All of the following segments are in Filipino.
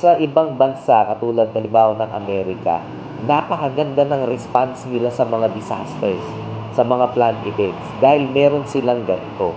sa ibang bansa, katulad halimbawa ng Amerika, napakaganda ng response nila sa mga disasters, sa mga planned events, dahil meron silang ganito.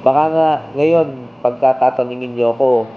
Baka nga ngayon, pagka tatanungin niyo ako,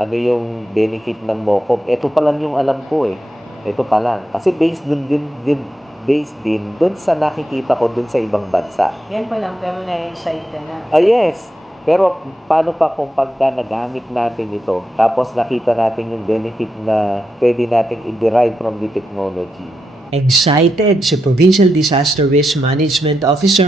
ano yung benefit ng MOCOV, ito pa lang yung alam ko eh. Ito pa lang. Kasi based dun din, din based din dun sa nakikita ko dun sa ibang bansa. Yan pa lang, pero na-excite na. Ah, yes. Pero paano pa kung pagka nagamit natin ito, tapos nakita natin yung benefit na pwede nating i-derive from the technology. Excited si Provincial Disaster Risk Management Officer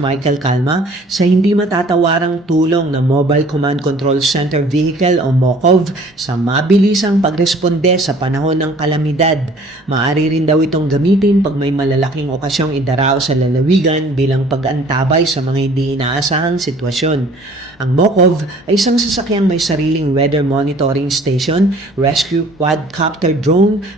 Michael Calma sa hindi matatawarang tulong ng Mobile Command Control Center Vehicle o MOCOV sa mabilisang pagresponde sa panahon ng kalamidad. Maari rin daw itong gamitin pag may malalaking okasyong idarao sa lalawigan bilang pag-antabay sa mga hindi inaasahang sitwasyon. Ang MOCOV ay isang sasakyang may sariling weather monitoring station, rescue quadcopter drone,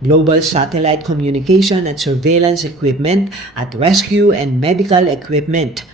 global satellite communication at surveillance equipment, at rescue and medical equipment.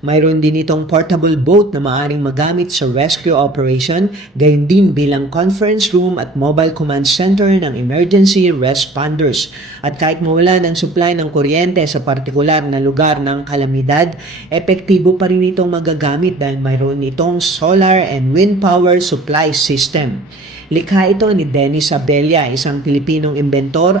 Mayroon din itong portable boat na maaaring magamit sa rescue operation, gayon din bilang conference room at mobile command center ng emergency responders. At kahit mawala ng supply ng kuryente sa partikular na lugar ng kalamidad, epektibo pa rin itong magagamit dahil mayroon itong solar and wind power supply system. Likha ito ni Dennis Abella, isang Pilipinong inventor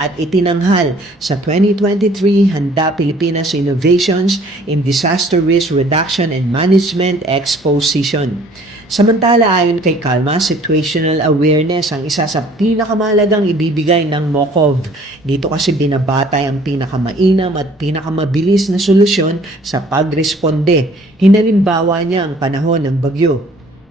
at itinanghal sa 2023 Handa Pilipinas Innovations in Disaster Risk Reduction and Management Exposition. Samantala ayon kay Kalma, situational awareness ang isa sa pinakamalagang ibibigay ng MOCOV. Dito kasi binabatay ang pinakamainam at pinakamabilis na solusyon sa pagresponde. Hinalimbawa niya ang panahon ng bagyo.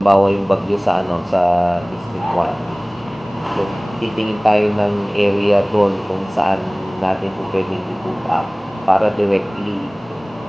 Bawa yung bagyo sa ano sa District 1. So, titingin tayo ng area doon kung saan natin po pwedeng i-put up para directly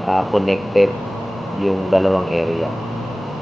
ah, connected yung dalawang area.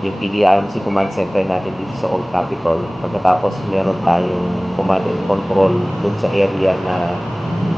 Yung PDRMC command center natin dito sa Old Capitol. Pagkatapos meron tayong command and control doon sa area na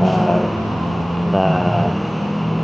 ah, na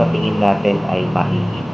sa natin ay mahigit.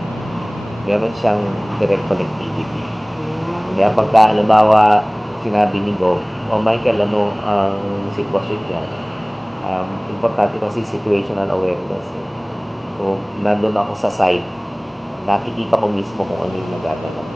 Meron siyang direct connectivity. Kaya pagka halimbawa sinabi ni Go, oh Michael, ano ang sitwasyon dyan? Um, importante kasi situational awareness. So, nandun ako sa site, nakikita ko mismo kung ano yung nagaganap.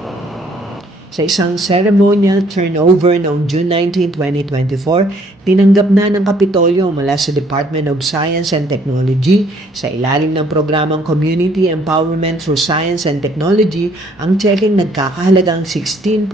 Sa isang ceremonial turnover noong June 19, 2024, tinanggap na ng Kapitolyo mula sa Department of Science and Technology sa ilalim ng programang Community Empowerment Through Science and Technology ang checking nagkakahalagang 16.8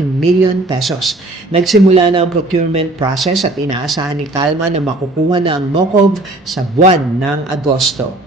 million pesos. Nagsimula na ang procurement process at inaasahan ni Kalma na makukuha na ang MOCOV sa buwan ng Agosto.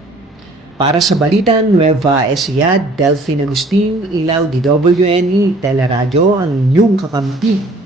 Para sa Balitang Nueva Ecija, Delphine Agustin, Ilaw DWNE, Teleradyo, ang inyong kakampi.